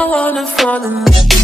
I wanna fall in love